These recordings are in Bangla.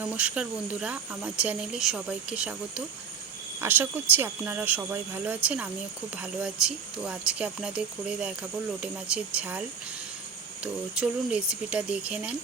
নমস্কার বন্ধুরা, আমার চ্যানেলে সবাইকে স্বাগত। আশা করছি আপনারা সবাই ভালো আছেন, আমিও খুব ভালো আছি। তো আজকে আপনাদের করে দেখাবো লোটে মাছের ঝাল। তো চলুন রেসিপিটা দেখে নেন।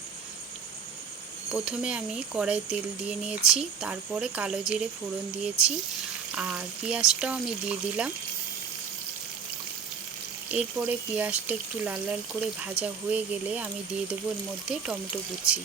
প্রথমে আমি কড়াই তেল দিয়ে নিয়েছি, তারপরে কালো জিরে ফোড়ন দিয়েছি, আর পেঁয়াজটাও আমি দিয়ে দিলাম। এরপরে পেঁয়াজটা একটু লাল লাল করে ভাজা হয়ে গেলে আমি দিয়ে দেবো এর মধ্যে টমেটো কুচি।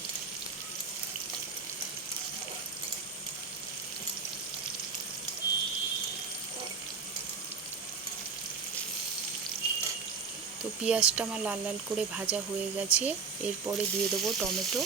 তো পেঁয়াজটা আমার লাল লাল করে ভাজা হয়ে গেছে। এরপরে দিয়ে দেবো টমেটো।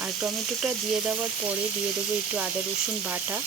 আর টমেটোটা দিয়ে দেওয়ার পরে দিয়ে দেবো একটু আদা, রসুন বাটা।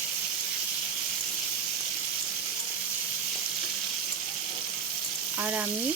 আর আমি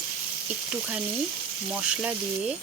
একটুখানি মশলা দিয়ে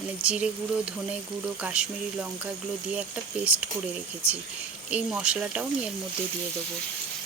মানে জিরে গুঁড়ো, ধনে গুঁড়ো, কাশ্মীরি লঙ্কাগুলো দিয়ে একটা পেস্ট করে রেখেছি। এই মশলাটাও আমি এর মধ্যে দিয়ে দেবো।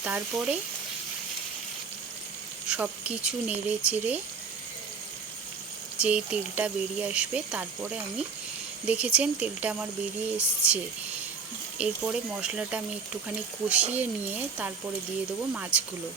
তারপরে সব কিছু নেড়ে চেড়ে যেই তেলটা বেরিয়ে আসবে, তারপরে আমি দেখেছেন তেলটা আমার বেরিয়ে এসছে। এরপরে মশলাটা আমি একটুখানি কষিয়ে নিয়ে তারপরে দিয়ে দেবো মাছগুলো।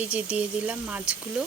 এই যে দিয়ে দিলাম মাছগুলো।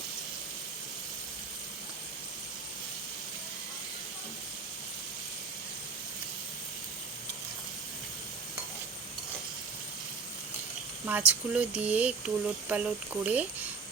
মাছগুলো দিয়ে একটু ওলট পালট করে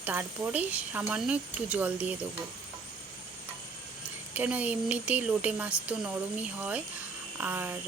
তারপরে সামান্য একটু জল দিয়ে দেবো। কেন এমনিতেই লোটে মাছ তো নরমই হয় আর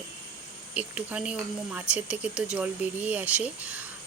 একটুখানি ওর মাছের থেকে তো জল বেরিয়ে আসে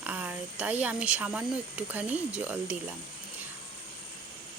আর তাই আমি সামান্য একটুখানি জল দিলাম।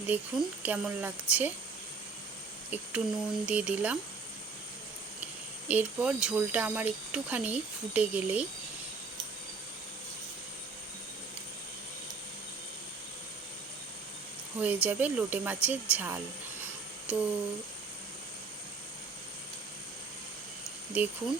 দেখুন কেমন লাগছে। একটু নুন দিয়ে দিলাম। এরপর ঝোলটা আমার একটুখানি ফুটে গেলেই হয়ে যাবে লোটে মাছের ঝাল। তো দেখুন,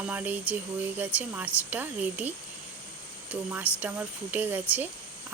আমার এই যে হয়ে গেছে মাছটা রেডি তো মাছটা আমার ফুটে গেছে,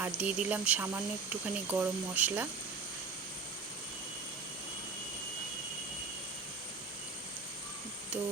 আর দিয়ে দিলাম সামান্য একটুখানি গরম মশলা। তো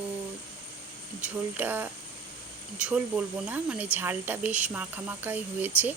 ঝোলটা, ঝোল বলব না মানে ঝালটা বেশ মাখা মাখাই হয়েছে।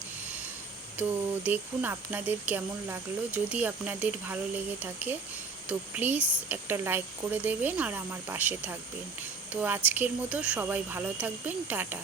তো দেখুন আপনাদের কেমন লাগল। যদি আপনাদের ভালো লেগে থাকে, তো প্লিজ একটা লাইক করে দেবেন আর আমার পাশে থাকবেন। তো আজকের মতো সবাই ভালো থাকবেন। টাটা।